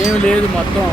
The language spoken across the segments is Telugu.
ఏమి లేదు మొత్తం.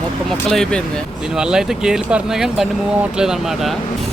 మొక్క మొక్కలు అయిపోయింది. దీనివల్ల అయితే గేలు పడుతున్నాయి కానీ బండి మూవ్ అవ్వట్లేదు అనమాట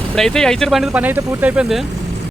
ఇప్పుడైతే ఐచర్ బండి పని అయితే పూర్తి అయిపోయింది.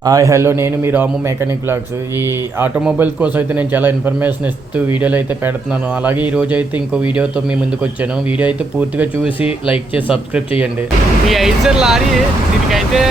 హాయ్ హలో నేను మీ రాము మెకానిక్ బ్లాగ్స్ ఈ ఆటోమొబైల్ కోసం అయితే నేను చాలా ఇన్ఫర్మేషన్ ఇస్తూ వీడియోలు అయితే పెడుతున్నాను. అలాగే ఈ రోజు అయితే ఇంకో వీడియోతో మీ ముందుకు వచ్చాను. వీడియో అయితే పూర్తిగా చూసి లైక్ చేసి సబ్స్క్రైబ్ చేయండి. ఈ ఐచర్ లారీ దీనికైతే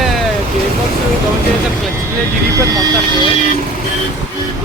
గేర్ బాక్స్ డౌన్ చేశారు. క్లచ్ ప్లేట్ ఇరిగిపోయింది మొత్తానికి.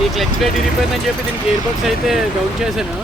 ఈ క్లచ్ ప్లేట్ ఇరిగిపోయిందని చెప్పి దీనికి గేర్ బాక్స్ అయితే డౌన్ చేశాను.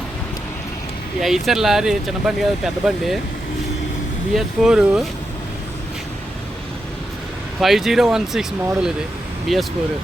ఈ ఐచర్ లారీ చిన్న బండి కాదు పెద్ద బండి. BS four five zero one six model ఇది బిఎస్ ఫోర్.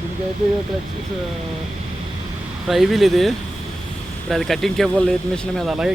దీనికైతే క్లచ్ ఫ్రై వీల్ ఇది. ఇప్పుడు అది కటింగ్ ఇవ్వలేదు లేత్ మిషన్ మీద అలాగే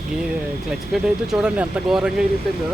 క్లచ్ ప్లేట్ అయితే చూడండి ఎంత ఘోరంగా ఇరిగిపోయిందో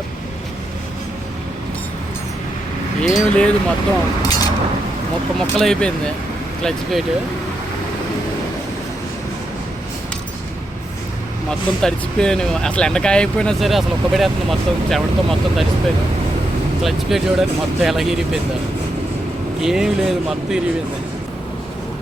ఏమి లేదు మొత్తం మొక్క మొక్కలు అయిపోయింది క్లచ్ ప్లేట్ మొత్తం తడిచిపోయాను. అసలు ఎండకాయ అయిపోయినా సరే అసలు ఒక్కబడేస్తుంది మొత్తం చెమటతో మొత్తం తడిచిపోయాను క్లచ్ ప్లేట్ చూడండి మొత్తం ఎలా ఇరిగిపోయింది ఏం లేదు మొత్తం ఇరిగిపోయింది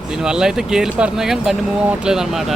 దీనివల్ల అయితే గేలు పడుతున్నాయి కానీ బండి మూవ్ అవ్వట్లేదు అనమాట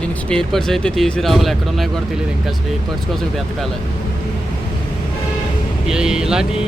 దీనికి స్పేర్ పార్ట్స్ అయితే తీసి రావాలి ఎక్కడ ఉన్నాయో కూడా తెలియదు. ఇంకా స్పేర్ పార్ట్స్ కోసం వెతకాలి. ఇలాంటి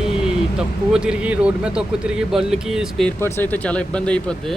తక్కువ తిరిగి రోడ్డు మీద తక్కువ తిరిగి బళ్ళుకి స్పేర్ పార్ట్స్ అయితే చాలా ఇబ్బంది అయిపోద్ది.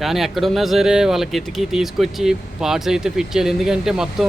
కానీ ఎక్కడున్నా సరే వాళ్ళకి ఎతికి తీసుకొచ్చి పార్ట్స్ అయితే ఫిట్ చేయాలి. ఎందుకంటే మొత్తం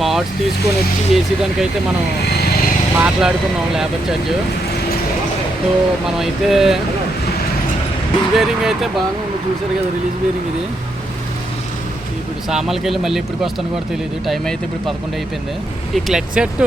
పార్ట్స్ తీసుకొని వచ్చి చేసేదానికైతే మనం మాట్లాడుకున్నాం లేబర్ ఛార్జ్ సో మనం అయితే రిలీజ్ బేరింగ్ అయితే బాగానే ఉంది. చూసారు కదా రిలీజ్ బేరింగ్ ఇది. ఇప్పుడు సామాన్లకి వెళ్ళి మళ్ళీ ఇప్పటికి వస్తాను కూడా తెలియదు. టైం అయితే ఇప్పుడు పదకొండు అయిపోయింది. ఈ క్లచ్ సెట్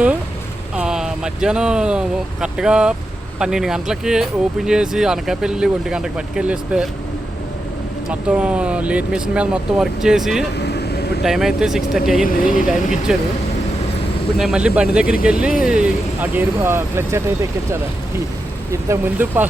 మధ్యాహ్నం కరెక్ట్గా పన్నెండు గంటలకి ఓపెన్ చేసి అనకాపల్లి ఒంటి గంటకి పట్టుకెళ్ళిస్తే మొత్తం లేట్ మిషన్ మీద మొత్తం వర్క్ చేసి ఇప్పుడు టైం అయితే సిక్స్ థర్టీ అయ్యింది ఈ టైంకి ఇచ్చారు. ఇప్పుడు నేను మళ్ళీ బండి దగ్గరికి వెళ్ళి ఆ గేర్ క్లచ్ సెట్ అయితే ఎక్కించాలి. ఇంతకుముందు ప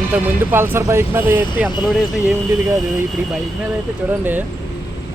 ఇంతకుముందు పల్సర్ బైక్ మీద ఎత్తి ఎంత లోడ్ వేసినా ఏమి ఉండేది కాదు. ఇప్పుడు ఈ బైక్ మీద అయితే చూడండి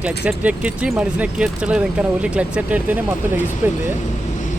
క్లచ్ సెట్ ఎక్కించి మనిషిని ఎక్కించలేదు. ఇంకా ఓన్లీ క్లచ్ సెట్ ఎడితేనే మొత్తం లెగిసిపోయింది.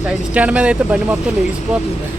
సైడ్ స్టాండ్ మీద అయితే బండి మొత్తం లెగిసిపోతుంది.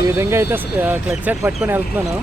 ఈ విధంగా అయితే క్లచ్ సెట్ పట్టుకొని వెళ్తున్నాను.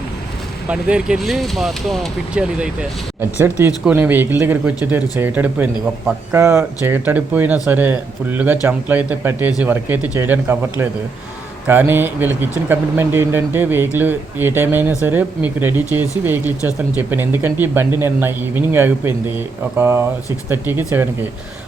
బండి దగ్గరికి వెళ్ళి మొత్తం ఫిట్ చేయాలి ఇదైతే. హెడ్సెట్ తీసుకొని వెహికల్ దగ్గరికి వచ్చేసరికి చేయటడిపోయింది ఒక పక్క చేయటడిపోయినా సరే ఫుల్గా చెమటలు అయితే పట్టేసి వర్క్ అయితే చేయడానికి అవ్వట్లేదు. కానీ వీళ్ళకి ఇచ్చిన కమిట్మెంట్ ఏంటంటే వెహికల్ ఏ టైం అయినా సరే మీకు రెడీ చేసి వెహికల్ ఇచ్చేస్తానని చెప్పాను. ఎందుకంటే ఈ బండి నిన్న ఈవినింగ్ ఆగిపోయింది. ఒక సిక్స్ థర్టీకి సెవెన్కి.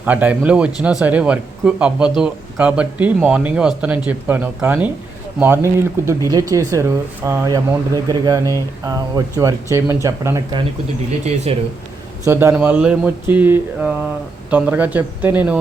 ఆ టైంలో వచ్చినా సరే వర్క్ అవ్వదు. కాబట్టి మార్నింగే వస్తానని చెప్పాను. కానీ మార్నింగ్ వీళ్ళు కొద్దిగా డిలే చేశారు. అమౌంట్ దగ్గర కానీ వచ్చి వర్క్ చేయమని చెప్పడానికి కానీ కొద్దిగా డిలే చేశారు. సో దానివల్ల ఏమొచ్చి తొందరగా చెప్తే నేను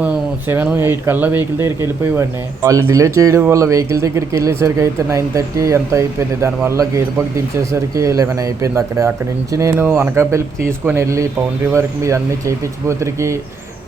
సెవెన్ ఎయిట్ కల్లా వెహికల్ దగ్గరికి వెళ్ళిపోయేవాడిని. వాళ్ళు డిలే చేయడం వల్ల వెహికల్ దగ్గరికి వెళ్ళేసరికి అయితే నైన్ థర్టీ ఎంత అయిపోయింది? దానివల్ల గేర్ బగ్ దించేసరికి లెవెన్ అయిపోయింది అక్కడ. అక్కడ నుంచి నేను అనకాపల్లి తీసుకొని వెళ్ళి పౌండరీ వరకు మీ అన్నీ చేయించిపోతురికి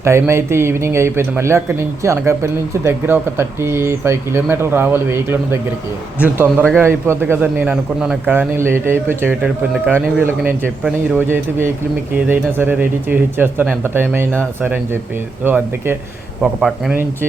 టైం అయితే ఈవినింగ్ అయిపోయింది. మళ్ళీ అక్కడి నుంచి అనకాపల్లి నుంచి దగ్గర ఒక థర్టీ ఫైవ్ కిలోమీటర్లు రావాలి వెహికల్ ఉన్న దగ్గరికి. కొంచెం తొందరగా అయిపోద్ది కదా నేను అనుకున్నాను. కానీ లేట్ అయిపోయి చేయటడిపోయింది కానీ వీళ్ళకి నేను చెప్పాను ఈ రోజు అయితే వెహికల్ మీకు ఏదైనా సరే రెడీ చేసి ఇచ్చేస్తాను. ఎంత టైం అయినా సరే అని చెప్పి. సో అందుకే ఒక పక్క నుంచి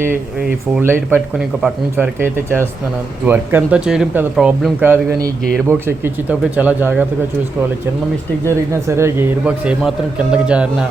ఈ ఫోన్ లైట్ పట్టుకుని ఇంకో పక్క నుంచి వర్క్ అయితే చేస్తున్నాను. వర్క్ అంతా చేయడం పెద్ద ప్రాబ్లం కాదు కానీ ఈ గేర్ బాక్స్ ఎక్కించేటప్పుడు చాలా జాగ్రత్తగా చూసుకోవాలి. చిన్న మిస్టేక్ జరిగినా సరే గేర్ బాక్స్ ఏమాత్రం కిందకి జారినా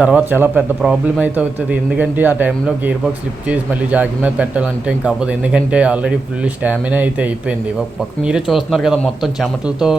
తర్వాత చాలా పెద్ద ప్రాబ్లం అయితే అవుతుంది. ఎందుకంటే ఆ టైంలో గేర్ బాక్స్ స్లిప్ చేసి మళ్ళీ జాకి మీద పెట్టాలంటే ఇంకా అవ్వదు. ఎందుకంటే ఆల్రెడీ ఫుల్ స్టామినా అయితే అయిపోయింది. ఒక పక్క మీరే చూస్తున్నారు కదా మొత్తం చెమటలతో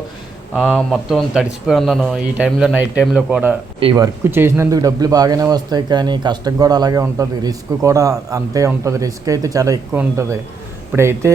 మొత్తం తడిసిపోయి ఉన్నాను. ఈ టైంలో నైట్ టైంలో కూడా. ఈ వర్క్ చేసినందుకు డబ్బులు బాగానే వస్తాయి కానీ కష్టం కూడా అలాగే ఉంటుంది. రిస్క్ కూడా అంతే ఉంటుంది. రిస్క్ అయితే చాలా ఎక్కువ ఉంటుంది. ఇప్పుడైతే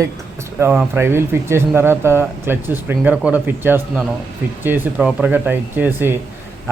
ఫ్రై వీల్ ఫిట్ చేసిన తర్వాత క్లచ్ స్ప్రింగర్ కూడా ఫిట్ చేస్తున్నాను. ఫిట్ చేసి ప్రాపర్గా టైట్ చేసి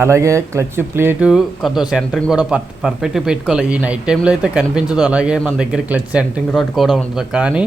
అలాగే క్లచ్ ప్లేటు కొంత సెంటరింగ్ కూడా పర్ పర్ఫెక్ట్గా పెట్టుకోవాలి. ఈ నైట్ టైంలో అయితే కనిపించదు. అలాగే మన దగ్గర క్లచ్ సెంటరింగ్ రాడ్ కూడా ఉండదు. కానీ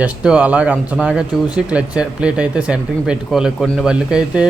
జస్ట్ అలాగ అంచనాగా చూసి క్లచ్ ప్లేట్ అయితే సెంటరింగ్ పెట్టుకోవాలి. కొన్ని వాళ్ళకైతే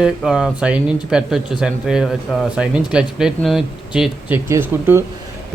సైడ్ నుంచి పెట్టవచ్చు సెంటర్ సైడ్ నుంచి క్లచ్ ప్లేట్ను చెక్ చేసుకుంటూ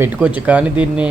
పెట్టుకోవచ్చు. కానీ దీన్ని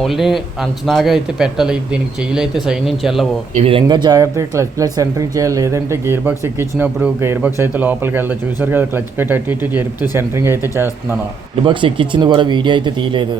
ఓన్లీ అంచనాగా అయితే పెట్టాలి. దీనికి చెయ్యలు అయితే సైడ్ నుంచి వెళ్ళవు ఈ విధంగా జాగ్రత్తగా క్లచ్ ప్లేట్ సెంటరింగ్ చేయాలి. లేదంటే గేర్ బాక్స్ ఎక్కించినప్పుడు గేర్ బాక్స్ అయితే లోపలికి వెళ్తా చూసారు కదా క్లచ్ ప్లేట్ అటు ఇటు జరుపుతూ సెంటరింగ్ అయితే చేస్తున్నాను. గేర్ బాక్స్ ఎక్కించింది కూడా వీడియో అయితే తీయలేదు.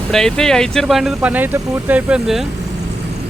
ఇప్పుడైతే ఈ ఐచర్ బండి పని అయితే పూర్తి అయిపోయింది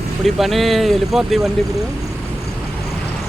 ఇప్పుడు ఈ పని వెళ్ళిపోద్ది ఈ బండి ఇప్పుడు.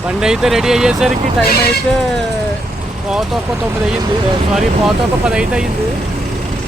బండి అయితే రెడీ అయ్యేసరికి టైం అయితే పావుతో ఒక తొమ్మిది అయ్యింది. సారీ పావుతో ఒక పది అయితే అయ్యింది.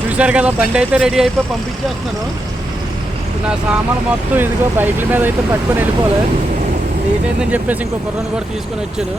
చూశారు కదా బండి అయితే రెడీ అయిపోయి పంపించేస్తున్నాను ఇప్పుడు నా సామాన్ మొత్తం ఇదిగో బైకుల మీద అయితే పట్టుకొని వెళ్ళిపోలేదు లేట్ అయిందని చెప్పేసి ఇంకో కుర్రను కూడా తీసుకొని వచ్చాను.